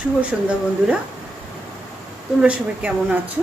শুভ সন্ধ্যা বন্ধুরা। তোমরা সবাই কেমন আছো?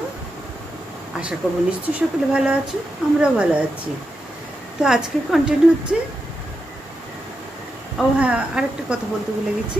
আশা করব নিশ্চয়ই সকলে ভালো আছো, আমরাও ভালো আছি। তো আজকের কন্টেন্ট হচ্ছে, ও হ্যাঁ আরেকটা কথা বলতে ভুলে গেছি।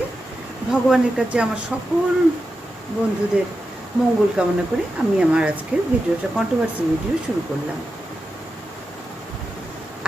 ভগবানের কাছে আমার সকল বন্ধুদের মঙ্গল কামনা করে আমি আমার আজকের ভিডিওটা কন্ট্রোভার্সি ভিডিও শুরু করলাম।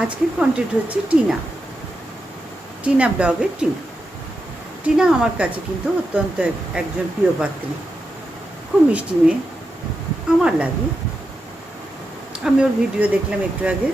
আজকের কন্টেন্ট হচ্ছে টিনা। টিনা ব্লগের টিনা। টিনা আমার কাছে কিন্তু অত্যন্ত এক- একজন প্রিয় পাত্রী। খুব মিষ্টি মেয়ে। আমার লাগে। আমি ওর ভিডিও দেখলাম একটু আগে।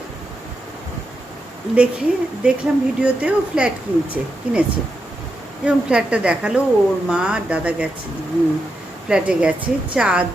দেখে, দেখলাম ভিডিওতে ও ফ্ল্যাট কিনছে, কিনেছে। এবং ফ্ল্যাটটা দেখাল, ওর মা আর দাদা গেছে ফ্ল্যাটে গেছে, চা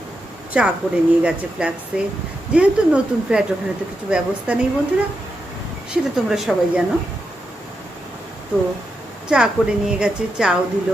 চা করে নিয়ে গেছে ফ্ল্যাক্সে। যেহেতু নতুন ফ্ল্যাট, ওখানে তো কিছু ব্যবস্থা নেই বন্ধুরা, সেটা তোমরা সবাই জানো। তো চা করে নিয়ে গেছে, চাও দিল।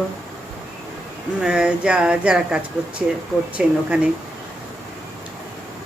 যা, যারা কাজ করছে, করছেন ওখানে।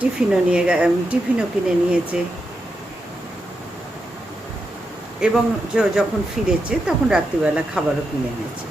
টিফিনও নিয়ে টিফিনও কিনে নিয়েছে। এবং যখন ফিরেছে, তখন রাত্রিবেলা খাবারও কিনে এনেছে।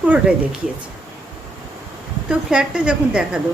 পুরোটাই দেখিয়েছে। তো ফ্ল্যাটটা যখন দেখাল,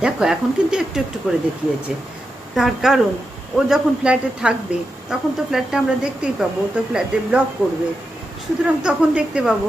দেখো, এখন কিন্তু একটু একটু করে দেখিয়েছে। তার কারণ, ও যখন ফ্ল্যাটে থাকবে, তখন তো ফ্ল্যাটটা আমরা দেখতেই পাবো। তো ফ্ল্যাটে ব্লক করবে। সুতরাং তখন দেখতে পাবো।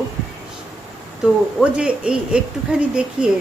তো ও যে এই একটুখানি দেখিয়ে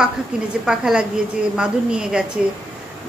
পাখা কিনেছে, পাখা লাগিয়েছে, মাদুর নিয়ে গেছে।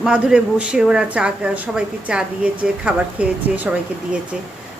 মাদুরে বসে ওরা চা, সবাইকে চা দিয়েছে, খাবার খেয়েছে, সবাইকে দিয়েছে,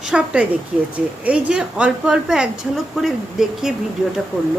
সবটাই দেখিয়েছে। এই যে অল্প অল্প এক ঝলক করে দেখিয়ে ভিডিওটা করল,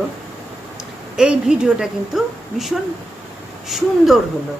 এই ভিডিওটা কিন্তু ভীষণ সুন্দর হলো।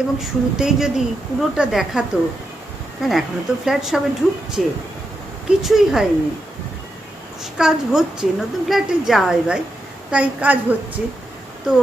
এবং শুরুতেই যদি পুরোটা দেখাতো কেন এখনও তো ফ্ল্যাট সবে ঢুকছে। কিছুই হয়নি। কাজ হচ্ছে, নতুন ফ্ল্যাটে যাওয়াই ভাই, তাই কাজ হচ্ছে। তো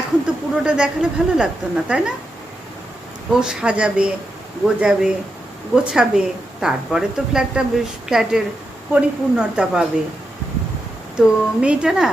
এখন তো পুরোটা দেখালে ভালো লাগতো না, তাই না? ও সাজাবে, গোজাবে, গোছাবে, তারপরে তো ফ্ল্যাটটা বেশ, ফ্ল্যাটের পরিপূর্ণতা পাবে। তো মেয়েটা না,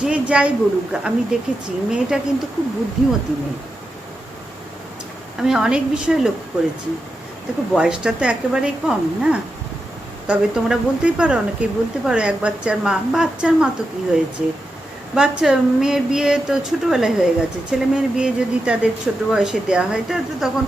যে যাই বলুক, আমি দেখেছি, মেয়েটা কিন্তু খুব বুদ্ধিমতী মেয়ে। আমি অনেক বিষয় লক্ষ্য করেছি। দেখো, বয়সটা তো একেবারেই কম, না? তবে তোমরা বলতেই পারো, অনেকেই বলতে পারো, এক বাচ্চার মা বাচ্চার মা তো কী হয়েছে? বাচ্চা, মেয়ের বিয়ে তো ছোটোবেলায় হয়ে গেছে। ছেলে মেয়ের বিয়ে যদি তাদের ছোট বয়সে দেওয়া হয় তা তো তখন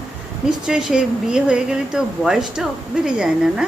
নিশ্চয়ই সেই বিয়ে হয়ে গেলে তো বয়সটা বেড়ে যায় না না?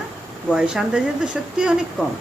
বয়স আন্দাজে তো সত্যিই অনেক কম।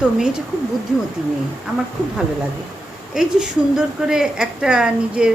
তো মেয়েটা খুব বুদ্ধিমতী মেয়ে, আমার খুব ভালো লাগে। এই যে সুন্দর করে একটা নিজের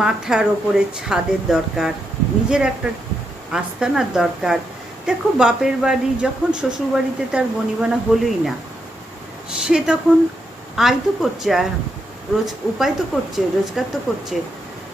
মাথার ওপরে ছাদের দরকার, নিজের একটা আস্তানার দরকার। দেখো বাপের বাড়ি যখন শ্বশুর বাড়িতে তার বনিবানা হলোই না, সে তখন আয় তো করছে রোজ উপায় তো করছে, রোজগার তো করছে।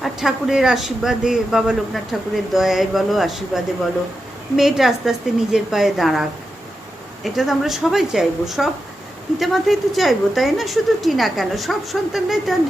আর ঠাকুরের আশীর্বাদে, বাবা লোকনাথ ঠাকুরের দয়ায় বলো, আশীর্বাদে বলো, মেয়েটা আস্তে আস্তে নিজের পায়ে দাঁড়াক। এটা তো আমরা সবাই চাইব, সব পিতামাতাই তো চাইব, তাই না? শুধু টিনা কেন? সব সন্তানরাই তার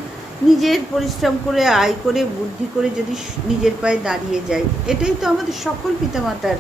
নিজের পরিশ্রম করে, আয় করে, বুদ্ধি করে যদি নিজের পায়ে দাঁড়িয়ে যায় এটাই তো আমাদের সকল পিতামাতার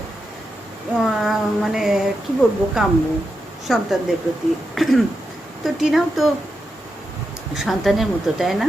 মানে কি বলব, কাম্য সন্তানদের প্রতি। তো টিনাও তো সন্তানের মতো, তাই না?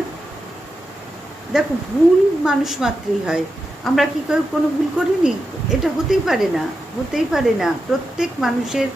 দেখো, ভুল মানুষ মাত্রই হয়। আমরা কি কোনো ভুল করিনি? এটা হতেই পারে না, হতেই পারে না। প্রত্যেক মানুষের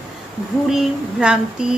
ভুল, ভ্রান্তি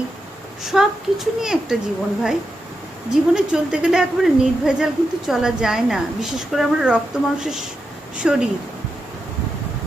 সব কিছু নিয়ে একটা জীবন ভাই। জীবনে চলতে গেলে একবারে নির্ভেজাল কিন্তু চলা যায় না। বিশেষ করে আমরা রক্ত মাংসের শরীর।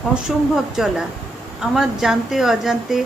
অসম্ভব চলা। আমার জানতে অজান্তে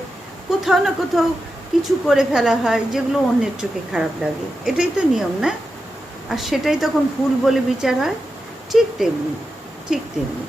কোথাও না কোথাও কিছু করে ফেলা হয় যেগুলো অন্যের চোখে খারাপ লাগে। এটাই তো নিয়ম, না? আর সেটাই তখন ভুল বলে বিচার হয়। ঠিক তেমনি ঠিক তেমনি।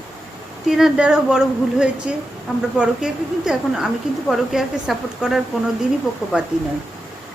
তিনার দ্বারাও বড় ভুল হয়েছে। আমরা পরকীয়াকে কিন্তু এখন আমি কিন্তু পরকীয়াকে সাপোর্ট করার কোনো দিনই পক্ষপাতী নয়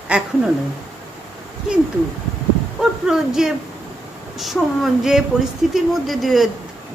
এখনও নয় কিন্তু ওর যে যে পরিস্থিতির মধ্যে দিয়ে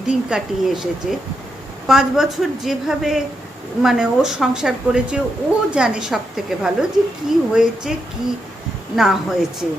দিন কাটিয়ে এসেছে, পাঁচ বছর যেভাবে মানে ও সংসার করেছে, ও জানে সব থেকে ভালো যে কি হয়েছে, কি না হয়েছে,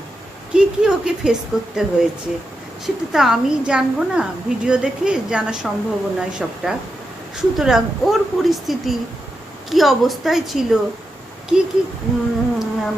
কি কি ওকে ফেস করতে হয়েছে। সেটা তো আমি জানব না, ভিডিও দেখে জানা সম্ভব নয় সবটা। সুতরাং ওর পরিস্থিতি কি অবস্থায় ছিল কি কি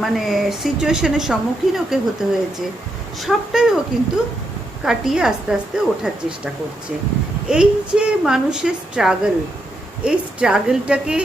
মানে সিচুয়েশনের সম্মুখীন ওকে হতে হয়েছে, সবটাই ও কিন্তু কাটিয়ে আস্তে আস্তে ওঠার চেষ্টা করছে। এই যে মানুষের স্ট্রাগল এই স্ট্রাগলটাকে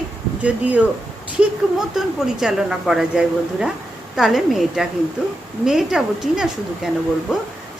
যদিও ঠিক মতন পরিচালনা করা যায় বন্ধুরা, তাহলে মেয়েটা কিন্তু, মেয়েটা বটি না শুধু কেন বলব,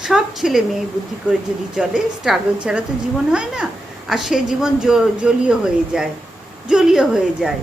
সব ছেলে মেয়ে বুদ্ধি করে যদি চলে স্ট্রাগল ছাড়া তো জীবন হয় না, আর সে জীবন জলীয় হয়ে যায় জলীয় হয়ে যায়।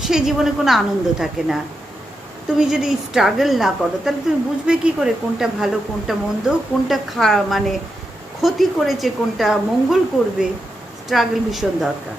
সে জীবনে কোনো আনন্দ থাকে না। তুমি যদি স্ট্রাগল না করো, তাহলে তুমি বুঝবে কি করে কোনটা ভালো, কোনটা মন্দ, কোনটা খা মানে ক্ষতি করেছে, কোনটা মঙ্গল করবে। স্ট্রাগল ভীষণ দরকার।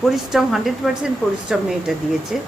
পরিশ্রম হান্ড্রেড পার্সেন্ট পরিশ্রম মেয়েটা দিয়েছে।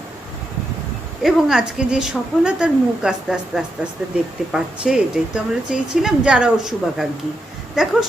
এবং আজকে যে সফলতার মুখ আস্তে আস্তে আস্তে আস্তে দেখতে পাচ্ছে, এটাই তো আমরা চেয়েছিলাম, যারা ওর শুভাকাঙ্ক্ষী। দেখো,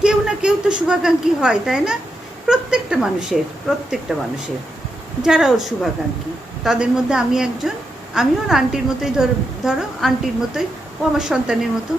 কেউ না কেউ তো শুভাকাঙ্ক্ষী হয়, তাই না? প্রত্যেকটা মানুষের প্রত্যেকটা মানুষের। যারা ওর শুভাকাঙ্ক্ষী, তাদের মধ্যে আমি একজন। আমিও ওর আন্টির মতোই ধরো ধরো, আন্টির মতোই, ও আমার সন্তানের মতো।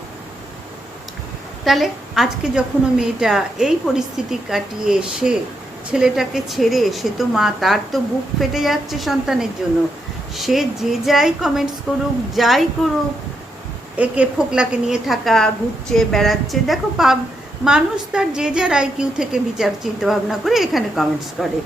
তাহলে আজকে যখন ও মেয়েটা এই পরিস্থিতি কাটিয়ে এসে ছেলেটাকে ছেড়ে, সে তো মা, তার তো বুক ফেটে যাচ্ছে সন্তানের জন্য। সে যে যাই কমেন্টস করুক, যাই করুক, একে ফোকলাকে নিয়ে থাকা, ঘুরছে, বেড়াচ্ছে, দেখো পাব, মানুষ তার যে যার আইকিউ থেকে বিচার চিন্তা ভাবনা করে এখানে কমেন্টস করে।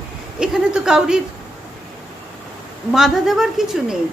এখানে তো কাউরির বাধা দেওয়ার কিছু নেই।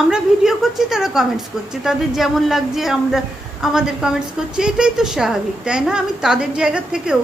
আমরা ভিডিও করছি, তারা কমেন্টস করছে। তাদের যেমন লাগছে, আমরা, আমাদের কমেন্টস করছে, এটাই তো স্বাভাবিক, তাই না? আমি তাদের জায়গা থেকেও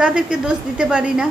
তাদেরকে দোষ দিতে পারি না।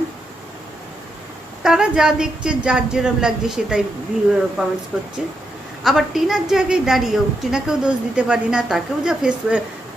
তারা যা দেখছে, যার যেরম লাগছে, সেটাই কমেন্টস করছে। আবার টিনার জায়গায় দাঁড়িয়েও টিনাকেও দোষ দিতে পারি না, তাকেও যা ফেস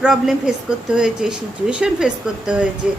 প্রবলেম ফেস করতে হয়েছে সিচুয়েশন ফেস করতে হয়েছে,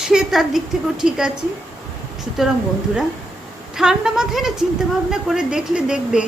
সে তার দিক থেকেও ঠিক আছে। সুতরাং বন্ধুরা ঠান্ডা মাথায় না চিন্তা ভাবনা করে দেখলে দেখবে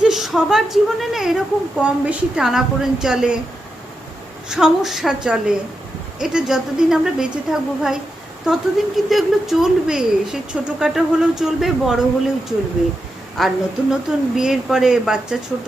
যে সবার জীবনে না এরকম কম বেশি টানা টানাপোড়েন চলে, সমস্যা চলে। এটা যতদিন আমরা বেঁচে থাকব ভাই, ততদিন কিন্তু এগুলো চলবে। সে ছোটোখাটো হলেও চলবে, বড় হলেও চলবে। আর নতুন নতুন বিয়ের পরে বাচ্চা ছোট,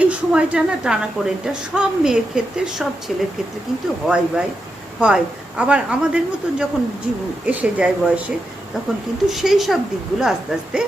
এই সময়টা না টানা করেনটা সব মেয়ের ক্ষেত্রে, সব ছেলের ক্ষেত্রে কিন্তু হয় ভাই, হয়। আবার আমাদের মতন যখন জীবন এসে যায় বয়সে তখন কিন্তু সেই সব দিকগুলো আস্তে আস্তে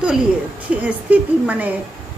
তলিয়ে স্থিতি মানে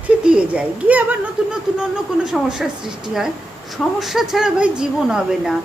থিতিয়ে যায়। গিয়ে আবার নতুন নতুন অন্য কোনো সমস্যার সৃষ্টি হয়। সমস্যা ছাড়া ভাই জীবন হবে না।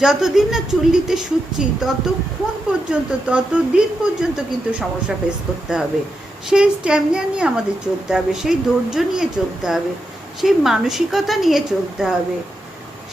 যতদিন না চুল্লিতে শুচ্ছি, ততক্ষণ পর্যন্ত, ততদিন পর্যন্ত কিন্তু সমস্যা ফেস করতে হবে। সেই স্ট্যামিনা নিয়ে আমাদের চলতে হবে, সেই ধৈর্য নিয়ে চলতে হবে, সেই মানসিকতা নিয়ে চলতে হবে,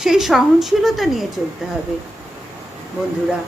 সেই সহনশীলতা নিয়ে চলতে হবে। বন্ধুরা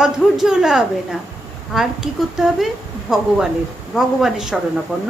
অধৈর্য হলে হবে না। আর কি করতে হবে? ভগবানের ভগবানের শরণাপন্ন।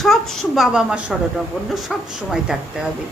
সব বাবা মার শরণাপন্ন সব সময় থাকতে হবে।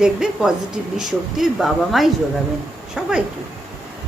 দেখবে পজিটিভলি শক্তি ওই বাবা মাই যোগাবেন সবাইকে।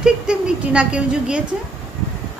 ঠিক তেমনি টিনাকেও জুগিয়েছে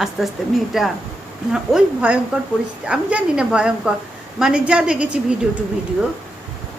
আস্তে আস্তে মেয়েটা, ওই ভয়ঙ্কর পরিস্থিতি, আমি জানি না ভয়ঙ্কর মানে যা দেখেছি ভিডিও টু ভিডিও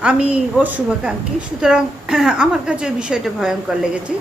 আমি ওর শুভাকাঙ্ক্ষী। সুতরাং আমার কাছে ওই বিষয়টা ভয়ঙ্কর লেগেছে।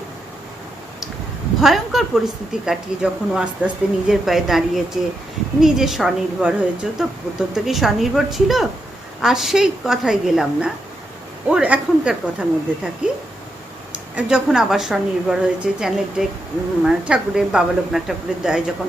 ভয়ঙ্কর পরিস্থিতি কাটিয়ে যখন ও আস্তে আস্তে নিজের পায়ে দাঁড়িয়েছে, নিজে স্বনির্ভর হয়েছে তো প্রথম থেকেই স্বনির্ভর ছিল, আর সেই কথায় গেলাম না। ওর এখনকার কথার মধ্যে থাকি। যখন আবার স্বনির্ভর হয়েছে চ্যানেলটে ঠাকুরের, বাবা লোকনাথ ঠাকুরের দয় যখন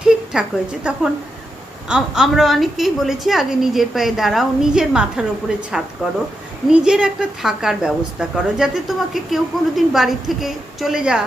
ঠিকঠাক হয়েছে, তখন আমরা অনেকেই বলেছি, আগে নিজের পায়ে দাঁড়াও, নিজের মাথার ওপরে ছাদ করো, নিজের একটা থাকার ব্যবস্থা করো, যাতে তোমাকে কেউ কোনোদিন বাড়ি থেকে চলে যা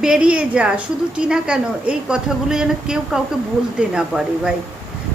বেরিয়ে যা, শুধু টিনা কেন? এই কথাগুলো যেন কেউ কাউকে বলতে না পারে, ভাই।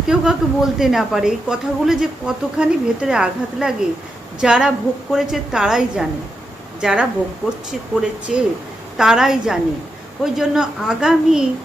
কেউ কাউকে বলতে না পারে। এই কথাগুলো যে কতখানি ভেতরে আঘাত লাগে, যারা ভোগ করেছে তারাই জানে। যারা ভোগ করছে, করেছে তারাই জানে। ওই জন্য আগামী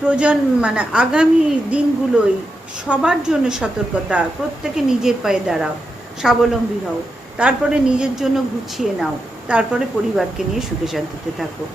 প্রজন্ম মানে আগামী দিনগুলোই সবার জন্য সতর্কতা, প্রত্যেকে নিজের পায়ে দাঁড়াও, স্বাবলম্বী হও। তারপরে নিজের জন্য গুছিয়ে নাও। তারপরে পরিবারকে নিয়ে সুখে শান্তিতে থাকো।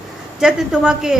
যাতে তোমাকে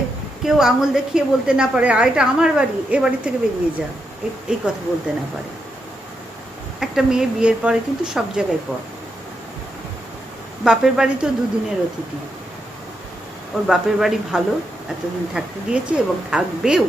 কেউ আঙুল দেখিয়ে বলতে না পারে, আর এটা আমার বাড়ি, এ বাড়ি থেকে বেরিয়ে যা। এই কথা বলতে না পারে। একটা মেয়ে বিয়ের পরে কিন্তু সব জায়গায় পর। বাপের বাড়ি তো দুদিনের অতিথি। ওর বাপের বাড়ি ভালো, এতদিন থাকতে দিয়েছে এবং থাকবেও।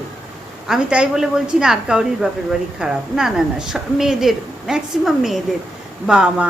আমি তাই বলে বলছি না, আর কাউরির বাপের বাড়ি খারাপ। না না না মেয়েদের, ম্যাক্সিমাম মেয়েদের বাবা মা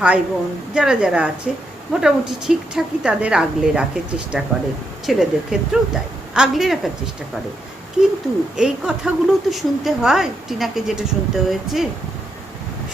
ভাই বোন যারা যারা আছে, মোটামুটি ঠিকঠাকই তাদের আগলে রাখে, চেষ্টা করে। ছেলেদের ক্ষেত্রেও তাই। আগলে রাখার চেষ্টা করে। কিন্তু এই কথাগুলো তো শুনতে হয়, টিনাকে যেটা শুনতে হয়েছে।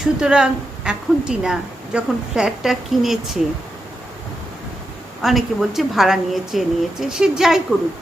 সুতরাং এখন টিনা যখন ফ্ল্যাটটা কিনেছে, অনেকে বলছে ভাড়া নিয়েছে নিয়েছে, সে যাই করুক।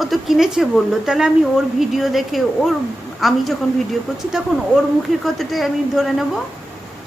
ও তো কিনেছে বলল, তাহলে আমি ওর ভিডিও দেখে, ওর, আমি যখন ভিডিও করছি তখন ওর মুখের কথাটাই আমি ধরে নেব?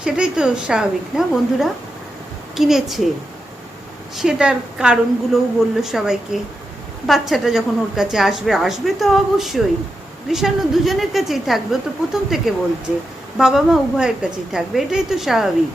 সেটাই তো স্বাভাবিক না বন্ধুরা? কিনেছে। সেটার কারণগুলোও বলল সবাইকে। বাচ্চাটা যখন ওর কাছে আসবে আসবে তো অবশ্যই। কৃষাণু দুজনের কাছেই থাকবে তো প্রথম থেকে বলছে। বাবা মা উভয়ের কাছেই থাকবে, এটাই তো স্বাভাবিক।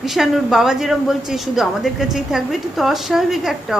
কৃষাণুর বাবা যেরম বলছে, শুধু আমাদের কাছেই থাকবে, এটা তো অস্বাভাবিক একটা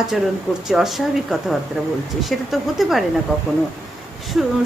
আচরণ করছে, অস্বাভাবিক কথাবার্তা বলছে। সেটা তো হতে পারে না কখনো।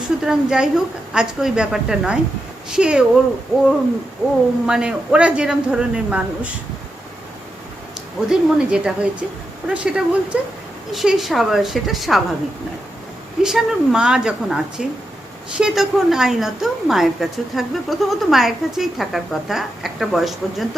সুতরাং যাই হোক, আজকে ওই ব্যাপারটা নয়। সে ওর ও মানে ওরা যেরম ধরনের মানুষ ওদের মনে যেটা হয়েছে, ওরা সেটা বলছে, সেই সেটা স্বাভাবিক নয়। কৃষাণুর মা যখন আছে, সে তখন আইনত মায়ের কাছেও থাকবে। প্রথমত মায়ের কাছেই থাকার কথা, একটা বয়স পর্যন্ত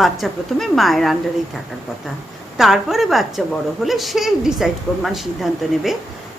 বাচ্চা প্রথমে মায়ের আন্ডারেই থাকার কথা। তারপরে বাচ্চা বড় হলে সে ডিসাইড কর মানে সিদ্ধান্ত নেবে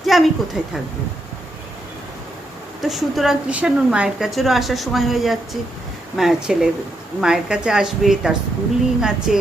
যে আমি কোথায় থাকব। তো সুতরাং কৃষাণুর মায়ের কাছেরও আসার সময় হয়ে যাচ্ছে। মায়ের ছেলে মায়ের কাছে আসবে, তার স্কুলিং আছে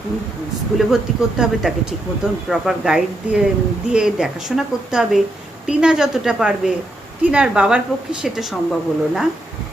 স্কুল, স্কুলে ভর্তি করতে হবে, তাকে ঠিক মতন প্রপার গাইড দিয়ে দিয়ে দেখাশোনা করতে হবে। টিনা যতটা পারবে, টিনার বাবার পক্ষে সেটা সম্ভব হলো না।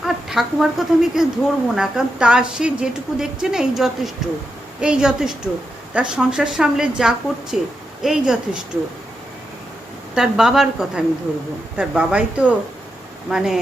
আর ঠাকুমার কথা আমি কেউ ধরবো না, কারণ তার সে যেটুকু দেখছে না, এই যথেষ্ট এই যথেষ্ট। তার সংসার সামলে যা করছে, এই যথেষ্ট। তার বাবার কথা আমি ধরবো। তার বাবাই তো মানে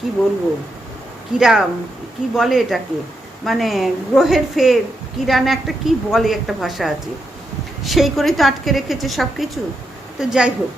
কি বলব, কিরাম, কি বলে এটাকে? মানে গ্রহের ফের কিরান একটা কি বলে একটা ভাষা আছে। সেই করেই তো আটকে রেখেছে সব কিছু তো যাই হোক,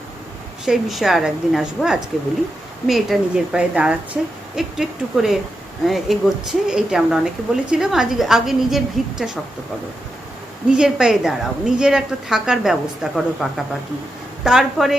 সেই বিষয়ে আর একদিন আসব, আজকে বলি। মেয়েটা নিজের পায়ে দাঁড়াচ্ছে, একটু একটু করে এগোচ্ছে, এইটা আমরা অনেকে বলেছিলাম আজকে আগে নিজের ভিতটা শক্ত করো। নিজের পায়ে দাঁড়াও, নিজের একটা থাকার ব্যবস্থা করো পাকাপাকি। তারপরে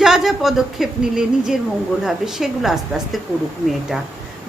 যা যা পদক্ষেপ নিলে নিজের মঙ্গল হবে, সেগুলো আস্তে আস্তে করুক মেয়েটা।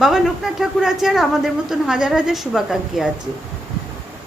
বাবা লোকনাথ ঠাকুর আছে আর আমাদের মতন হাজার হাজার শুভাকাঙ্ক্ষী আছে।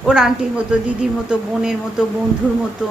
ওর আন্টির মতো, দিদির মতো, বোনের মতো, বন্ধুর মতো,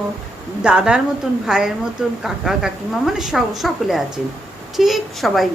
দাদার মতন, ভাইয়ের মতন, কাকা, কাকিমা মানে সকলে আছেন। ঠিক সবাই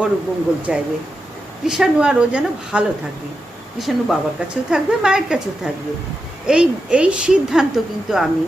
ওর মঙ্গল চাইবে। কৃষাণু আর ও যেন ভালো থাকে। কৃষাণু বাবার কাছেও থাকবে, মায়ের কাছেও থাকবে। এই এই সিদ্ধান্ত কিন্তু আমি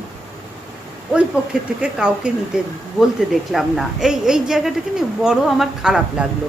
ওই পক্ষের থেকে কাউকে নিতে, বলতে দেখলাম না। এই এই জায়গাটাকে নিয়ে বড় আমার খারাপ লাগল।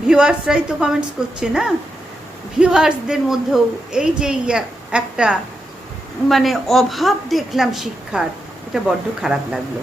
ভিউয়ার্সরাই তো কমেন্টস করছে না? ভিউয়ার্সদের মধ্যেও এই যে একটা মানে অভাব দেখলাম শিক্ষার, এটা বড্ড খারাপ লাগল।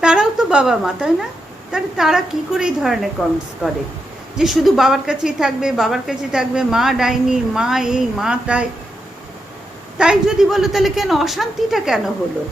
তারাও তো বাবা মা, তাই না? তাহলে তারা কি করে এই ধরনের কমেন্টস করে? যে শুধু বাবার কাছেই থাকবে, বাবার কাছেই থাকবে, মা ডাইনি, মা এই, মা তাই। তাই যদি বলো, তাহলে কেন অশান্তিটা কেন হলো?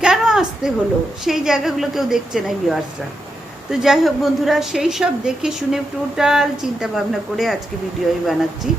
কেন আসতে হলো? সেই জায়গাগুলো কেউ দেখছে না ভিউয়ার্সরা। তো যাই হোক বন্ধুরা, সেই সব দেখে শুনে টোটাল চিন্তা ভাবনা করে আজকে ভিডিওই বানাচ্ছি।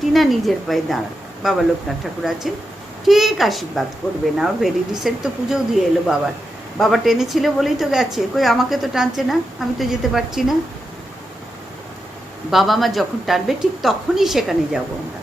টিনা নিজের পায়ে দাঁড়ান বাবা লোকনাথ ঠাকুর আছেন। ঠিক আশীর্বাদ করবে না, ওর ভেরি রিসেন্ট তো পুজোও দিয়ে এলো বাবার। বাবা টেনেছিল বলেই তো গেছে, কই আমাকে তো টানছে না, আমি তো যেতে পারছি না। বাবা মা যখন টানবে ঠিক তখনই সেখানে যাব আমরা।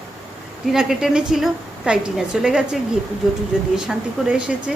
টিনাকে টেনেছিল তাই টিনা চলে গেছে, গিয়ে পুজো টুজো দিয়ে শান্তি করে এসেছে।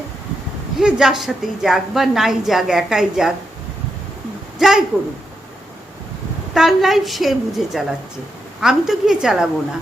হে যার সাথেই যাক, বা নাই যাক, একাই যাক যাই করুক। তার লাইফ সে বুঝে চালাচ্ছে। আমি তো গিয়ে চালাবো না।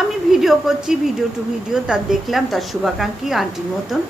আমি ভিডিও করছি ভিডিও টু ভিডিও তার দেখলাম, তার শুভাকাঙ্ক্ষী আন্টির মতন।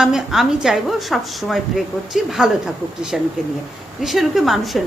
আমি আমি চাইব সবসময় প্রে করছি, ভালো থাকুক কৃষাণুকে নিয়ে। কৃষাণুকে মানুষের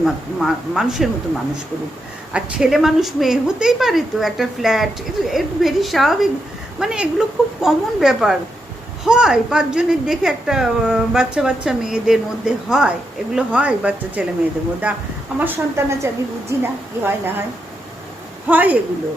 মানুষের মতো মানুষ করুক। আর ছেলে মানুষ মেয়ে হতেই পারে তো, একটা ফ্ল্যাট ভেরি স্বাভাবিক। মানে এগুলো খুব কমন ব্যাপার। হয়, পাঁচজনের দেখে একটা বাচ্চা বাচ্চা মেয়েদের মধ্যে হয়, এগুলো হয় বাচ্চা ছেলে মেয়েদের মধ্যে। আমার সন্তান আছে, আমি বুঝি না কি হয়, না হয়। হয় এগুলো।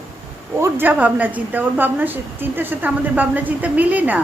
ওর যা ভাবনা, চিন্তা, ওর ভাবনা চিন্তার সাথে আমাদের ভাবনা, চিন্তা মিলে না,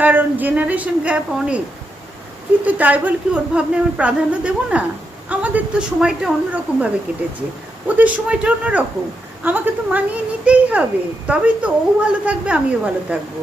কারণ জেনারেশন গ্যাপ অনেক। কিন্তু তাই বলে কি ওর ভাবনায় আমি প্রাধান্য দেব না? আমাদের তো সময়টা অন্যরকমভাবে কেটেছে। ওদের সময়টা অন্যরকম। আমাকে তো মানিয়ে নিতেই হবে। তবেই তো ও ভালো থাকবে, আমিও ভালো থাকব।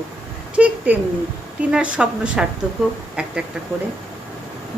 ঠিক তেমনি টিনার স্বপ্ন সার্থক হোক, একটা একটা করে।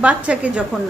বাচ্চাকে যখন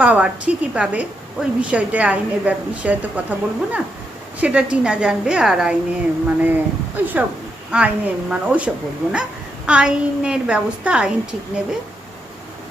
পাওয়ার ঠিকই পাবে, ওই বিষয়টা আইনের বিষয়ে তো কথা বলব না, সেটা টিনা জানবে আর আইনে মানে ওই সব আইনে মানে ওই সব বলব না। আইনের ব্যবস্থা, আইন ঠিক নেবে।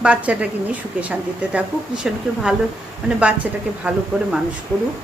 বাচ্চাটাকে নিয়ে সুখে শান্তিতে থাকুক, কৃষণকে ভালো মানে বাচ্চাটাকে ভালো করে মানুষ করুক।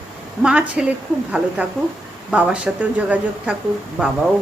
মা ছেলে খুব ভালো থাকুক, বাবার সাথেও যোগাযোগ থাকুক, বাবাও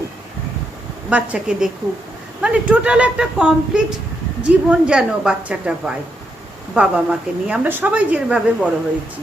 বাচ্চাকে দেখুক। মানে টোটাল একটা কমপ্লিট জীবন যেন বাচ্চাটা পায়, বাবা মাকে নিয়ে। আমরা সবাই যেভাবে বড় হয়েছি।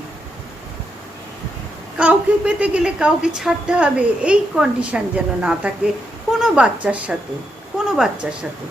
কাউকে পেতে গেলে কাউকে ছাড়তে হবে, এই কন্ডিশন যেন না থাকে কোনো বাচ্চার সাথে, কোনো বাচ্চার সাথে।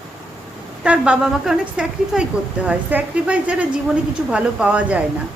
তার বাবা মাকে অনেক স্যাক্রিফাই করতে হয়। স্যাক্রিফাই যারা জীবনে কিছু ভালো পাওয়া যায় না।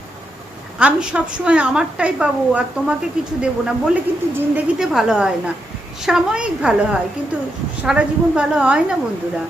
আমি সবসময় আমারটাই পাবো আর তোমাকে কিছু দেবো না। বললে কিন্তু জিন্দেগিতে ভালো হয় না। সাময়িক ভালো হয়, কিন্তু সারা জীবন ভালো হয় না বন্ধুরা।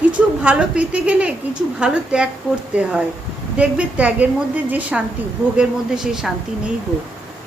কিছু ভালো পেতে গেলে কিছু ভালো ত্যাগ করতে হয়। দেখবে ত্যাগের মধ্যে যে শান্তি, ভোগের মধ্যে সেই শান্তি নেই গো,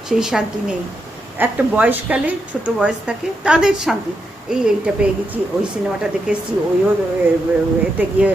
সেই শান্তি নেই। একটা বয়সকালে ছোট বয়স থাকে, তাদের শান্তি। এই এইটা পেয়ে গেছি, ওই সিনেমাটা দেখে এসেছি ওই ওর এতে গিয়ে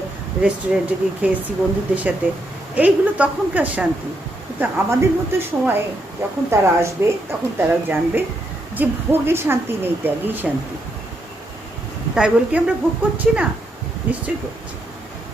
রেস্টুরেন্টে গিয়ে খেয়ে এসেছি বন্ধুদের সাথে। এইগুলো তখনকার শান্তি। কিন্তু আমাদের মতো সময়ে যখন তারা আসবে, তখন তারা জানবে যে ভোগে শান্তি নেই, ত্যাগেই শান্তি। তাই বলে কি আমরা ভোগ করছি না? নিশ্চয়ই করছি।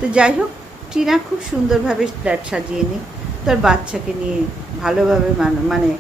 তো যাই হোক, টিনা খুব সুন্দরভাবে ফ্ল্যাট সাজিয়ে নিই তার বাচ্চাকে নিয়ে ভালোভাবে মানে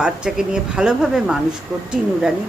বাচ্চাকে নিয়ে ভালোভাবে মানুষ কর, টিনু রানী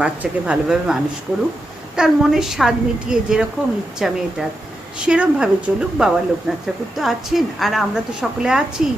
বাচ্চাকে ভালোভাবে মানুষ করুক। তার মনের স্বাদ মিটিয়ে যেরকম ইচ্ছা মেয়েটার সেরমভাবে চলুক, বাবা লোকনাথ ঠাকুর তো আছেন, আর আমরা তো সকলে আছি।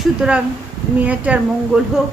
সুতরাং মেয়েটার মঙ্গল হোক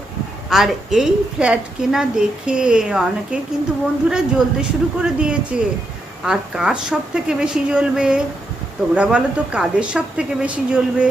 আর এই ফ্ল্যাট কেনা দেখে অনেকে কিন্তু বন্ধুরা জ্বলতে শুরু করে দিয়েছে। আর কার সব থেকে বেশি জ্বলবে? তোমরা বলো তো, কাদের সব থেকে বেশি জ্বলবে?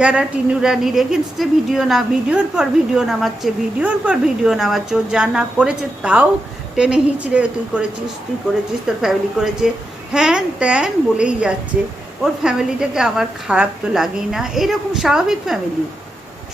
যারা টিনু রানির এগেনস্টে ভিডিও না ভিডিওর পর ভিডিও নামাচ্ছে ভিডিওর পর ভিডিও নামাচ্ছে যা না করেছে তাও টেনে হিঁচড়ে, তুই করেছিস তুই করেছিস, তোর ফ্যামিলি করেছে। হ্যান ত্যান বলেই যাচ্ছে। ওর ফ্যামিলিটাকে আমার খারাপ তো লাগেই না। এইরকম স্বাভাবিক ফ্যামিলি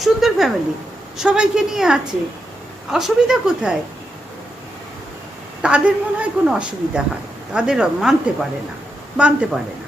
সুন্দর ফ্যামিলি সবাইকে নিয়ে আছে। অসুবিধা কোথায়? তাদের মনে হয় কোনো অসুবিধা হয়। তাদের মানতে পারে না, মানতে পারে না।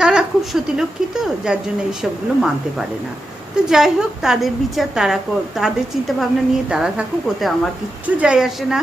তারা খুব সতীলক্ষিত, যার জন্য এইসবগুলো মানতে পারে না। তো যাই হোক, তাদের বিচার, তারা তাদের চিন্তা ভাবনা নিয়ে তারা থাকুক, ওতে আমার কিচ্ছু যায় আসে না।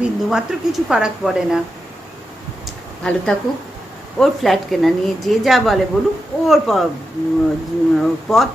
বিন্দুমাত্র কিছু ফারাক পড়ে না। ভালো থাকুক। ওর ফ্ল্যাট কেনা নিয়ে যে যা বলে বলুক, ওর পথ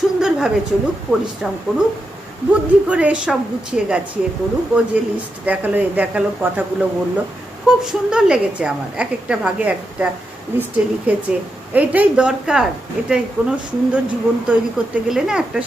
সুন্দরভাবে চলুক, পরিশ্রম করুক বুদ্ধি করে সব গুছিয়ে গাছিয়ে করুক। ও যে লিস্ট দেখাল, এ দেখাল, কথাগুলো বলল, খুব সুন্দর লেগেছে আমার। এক একটা ভাগে এক একটা লিস্টে লিখেছে। এইটাই দরকার। এটাই কোনো সুন্দর জীবন তৈরি করতে গেলে না একটা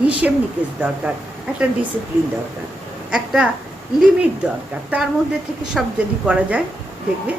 হিসেব নিকেশ দরকার, একটা ডিসিপ্লিন দরকার, একটা লিমিট দরকার। তার মধ্যে থেকে সব যদি করা যায়, দেখবে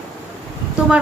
তোমার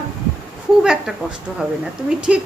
খুব একটা কষ্ট হবে না। তুমি ঠিক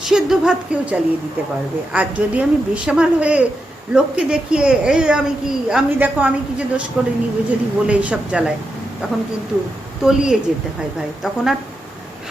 সেদ্ধ ভাত কেউ চালিয়ে দিতে পারবে। আর যদি আমি বেসামাল হয়ে লোককে দেখিয়ে, এই আমি কি, আমি দেখো, আমি কি যে দোষ করিনি যদি বলে এইসব চালায় তখন কিন্তু তলিয়ে যেতে হয় ভাই। তখন আর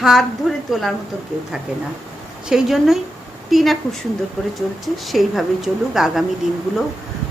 হাত ধরে তোলার মতন কেউ থাকে না। সেই জন্যই টিনা খুব সুন্দর করে চলছে, সেইভাবেই চলুক, আগামী দিনগুলো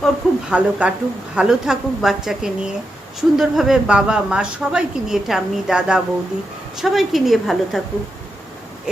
ওর খুব ভালো কাটুক, ভালো থাকুক বাচ্চাকে নিয়ে, সুন্দরভাবে বাবা, মা সবাইকে নিয়ে, ঠাম্মি, দাদা, বৌদি সবাইকে নিয়ে ভালো থাকুক।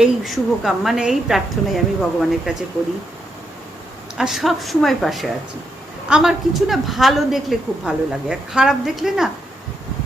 এই শুভকাম মানে এই প্রার্থনাই আমি ভগবানের কাছে করি। আর সব সময় পাশে আছি। আমার কিছু না ভালো দেখলে খুব ভালো লাগে, আর খারাপ দেখলে না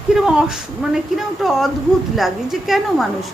কীরকম অস মানে কীরকম একটা অদ্ভুত লাগে যে কেন মানুষ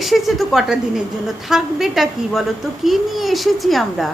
এসেছে তো কটা দিনের জন্য, থাকবেটা কি বলো তো? কি নিয়ে এসেছি আমরা?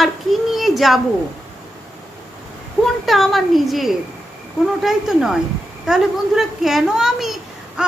আর কি নিয়ে যাব? কোনটা আমার নিজের? কোনোটাই তো নয়। তাহলে বন্ধুরা কেন আমি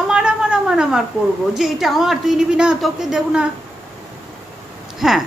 আমার আমার আমার আমার করব? যে এটা আমার, তুই নিবি না, তোকে দেব না? হ্যাঁ।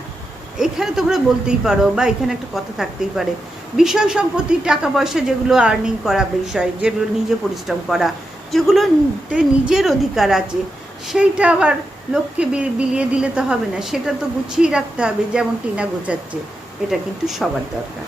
এখানে তোমরা বলতেই পারো বা এখানে একটা কথা থাকতেই পারে। বিষয় সম্পত্তি, টাকা পয়সা যেগুলো আর্নিং করা বিষয়, যেগুলো নিজে পরিশ্রম করা, যেগুলোতে নিজের অধিকার আছে, সেইটা আবার লোককে বিলিয়ে দিলে তো হবে না। সেটা তো গুছিয়ে রাখতে হবে, যেমন টিনা গোছাচ্ছে এটা কিন্তু সবার দরকার।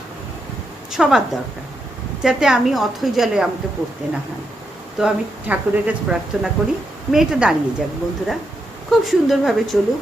সবার দরকার। যাতে আমি অথই জলে আমাকে পড়তে না হয়। তো আমি ঠাকুরের কাছে প্রার্থনা করি, মেয়েটা দাঁড়িয়ে যাক বন্ধুরা। খুব সুন্দরভাবে চলুক।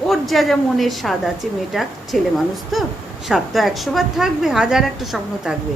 ওর যা যা মনের স্বাদ আছে, মেয়েটা ছেলে মানুষ তো, স্বাদ তো একশোবার থাকবে, হাজার একটা স্বপ্ন থাকবে।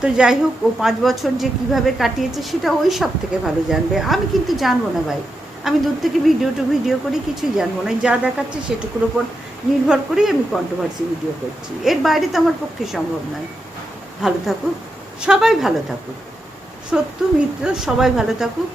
তো যাই হোক, ও পাঁচ বছর যে কীভাবে কাটিয়েছে সেটা ওই সব থেকে ভালো জানবে। আমি কিন্তু জানব না ভাই। আমি দূর থেকে ভিডিও টু ভিডিও করি কিছুই জানব না। যা দেখাচ্ছে সেটুকুর ওপর নির্ভর করেই আমি কন্ট্রোভার্সি ভিডিও করছি। এর বাইরে তো আমার পক্ষে সম্ভব নয়। ভালো থাকুক, সবাই ভালো থাকুক। সত্য, মিত্র, সবাই ভালো থাকুক।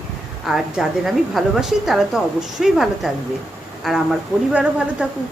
আর যাদের আমি ভালোবাসি তারা তো অবশ্যই ভালো থাকবে। আর আমার পরিবারও ভালো থাকুক,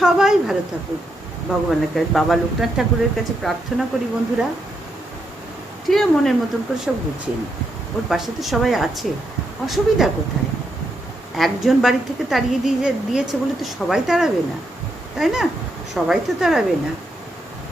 সবাই ভালো থাকুক। ভগবানের কাছে, বাবা লোকনাথ ঠাকুরের কাছে প্রার্থনা করি বন্ধুরা ঠিক মনের মতন করে সব গুছিয়ে ওর পাশে তো সবাই আছে, অসুবিধা কোথায়? একজন বাড়ি থেকে তাড়িয়ে দিয়ে দিয়েছে বলে তো সবাই তাড়াবে না, তাই না? সবাই তো তাড়াবে না।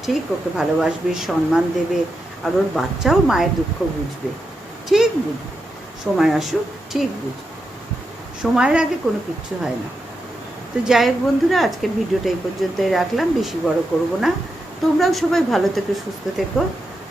ঠিক ওকে ভালোবাসবে, সম্মান দেবে, আর ওর বাচ্চাও মায়ের দুঃখ বুঝবে। ঠিক বুঝবে। সময় আসুক, ঠিক বুঝবে। সময়ের আগে কোনো কিচ্ছু হয় না। তো যাই হোক বন্ধুরা, আজকের ভিডিওটা এই পর্যন্তই রাখলাম। বেশি বড় করব না। তোমরাও সবাই ভালো থেকো, সুস্থ থেকো।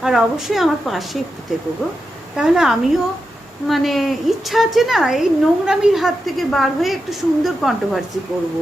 আর অবশ্যই আমার পাশে একটু থেকো গো। তাহলে আমিও মানে ইচ্ছা আছে না, এই নোংরামির হাত থেকে বার হয়ে একটু সুন্দর কন্ট্রোভার্সি করব।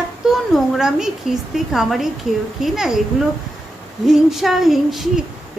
এত নোংরামি, খিস্তি, খামারি খেয়ে কি না, এগুলো হিংসা, হিংসি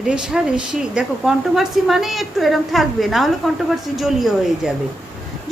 রেশা রেশি দেখো কন্ট্রোভার্সি মানেই একটু এরম থাকবে, না হলে কন্ট্রোভার্সি জলীয় হয়ে যাবে।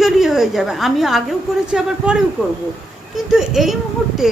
জলীয় হয়ে যাবে। আমি আগেও করেছি, আবার পরেও করব। কিন্তু এই মুহূর্তে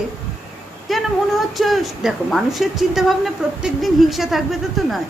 যেন মনে হচ্ছে, দেখো, মানুষের চিন্তাভাবনা প্রত্যেক দিন হিংসা থাকবে তো তো নয়।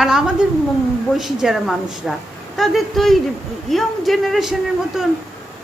আর আমাদের বয়সী যারা মানুষরা, তাদের তো ওই ইয়ং জেনারেশনের মতন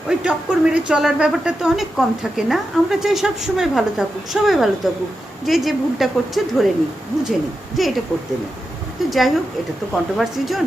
ওই টক্কর মেরে চলার ব্যাপারটা তো অনেক কম থাকে না? আমরা চাই সব সময় ভালো থাকুক, সবাই ভালো থাকুক। যে যে ভুলটা করছে ধরে নিই বুঝে নিই যে এটা করতে নেই। তো যাই হোক, এটা তো কন্ট্রোভার্সি জন,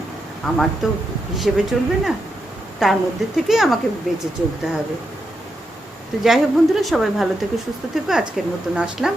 আমার তো হিসেবে চলবে না। তার মধ্যে থেকেই আমাকে বেঁচে চলতে হবে। তো যাই হোক বন্ধুরা, সবাই ভালো থেকো, সুস্থ থেকো। আজকের মতন আসলাম।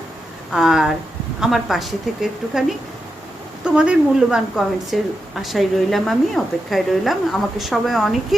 আর আমার পাশে থেকে একটুখানি তোমাদের মূল্যবান কমেন্টসের আশায় রইলাম আমি, অপেক্ষায় রইলাম। আমাকে সবাই অনেকে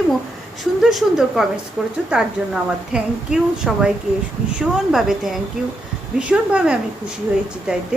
সুন্দর সুন্দর কমেন্টস করেছ, তার জন্য আমার থ্যাংক ইউ সবাইকে ভীষণভাবে থ্যাংক ইউ ভীষণভাবে আমি খুশি হয়েছি তাইতে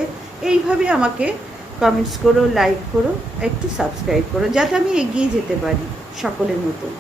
এইভাবে আমাকে কমেন্টস করো লাইক করো, একটু সাবস্ক্রাইব করো, যাতে আমি এগিয়ে যেতে পারি সকলের মতন।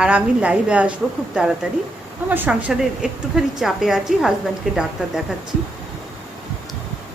আর আমি লাইভে আসব খুব তাড়াতাড়ি। আমার সংসারের একটুখানি চাপে আছি হাজব্যান্ডকে ডাক্তার দেখাচ্ছি।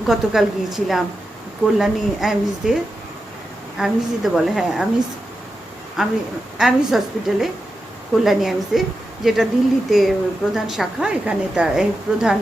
গতকাল গিয়েছিলাম কল্যাণী অ্যামিস দিয়ে। অ্যামিস দিতে বলে হ্যাঁ অ্যামিস, আমি, অ্যামিস হসপিটালে, কল্যাণী অ্যামিসে, যেটা দিল্লিতে প্রধান শাখা, এখানে তার প্রধান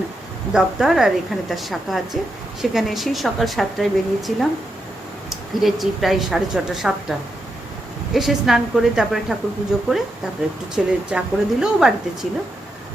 দপ্তর আর এখানে তার শাখা আছে। সেখানে সেই সকাল সাতটায় বেরিয়েছিলাম। ফিরেছি প্রায় সাড়ে ছটা, সাতটা। এসে স্নান করে তারপরে ঠাকুর পুজো করে তারপরে একটু ছেলে চা করে দিল, ও বাড়িতে ছিল।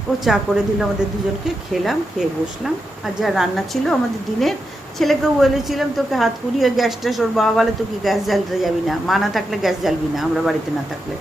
ও চা করে দিল আমাদের দুজনকে, খেলাম, খেয়ে বসলাম। আর যা রান্না ছিল আমাদের দিনের, ছেলেকেও বলেছিলাম, তোকে হাত পুড়িয়ে গ্যাসটা ওর বাবা বলে তো কি গ্যাস জ্বালতে যাবি না। মা না থাকলে গ্যাস জ্বালবি না, আমরা বাড়িতে না থাকলে।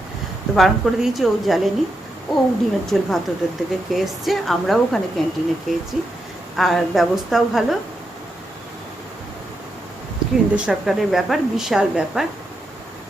তো বারণ করে দিয়েছি, ও জ্বালেনি। ও ডিমের ঝোল ভাত হোটেল থেকে খেয়ে এসছে, আমরাও ওখানে ক্যান্টিনে খেয়েছি। আর ব্যবস্থাও ভালো। কেন্দ্র সরকারের ব্যাপার, বিশাল ব্যাপার।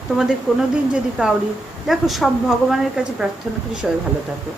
তোমাদের কোনো দিন যদি কাউরি দেখো সব ভগবানের কাছে প্রার্থনা করি সবাই ভালো থাকো।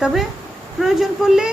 তবে প্রয়োজন পড়লে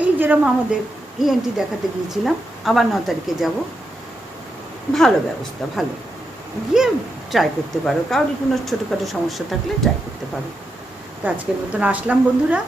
এই যেরকম আমাদের ইএনটি দেখাতে গিয়েছিলাম, আবার ন তারিখে যাব। ভালো ব্যবস্থা, ভালো। গিয়ে ট্রাই করতে পারো কাউরি কোনো ছোটোখাটো সমস্যা থাকলে ট্রাই করতে পারো। তো আজকের মতন আসলাম বন্ধুরা,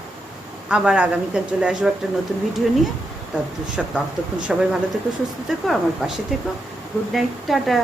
আবার আগামীকাল চলে আসব একটা নতুন ভিডিও নিয়ে। তত ততক্ষণ সবাই ভালো থেকো, সুস্থ থেকো, আমার পাশে থেকো। Good night tata.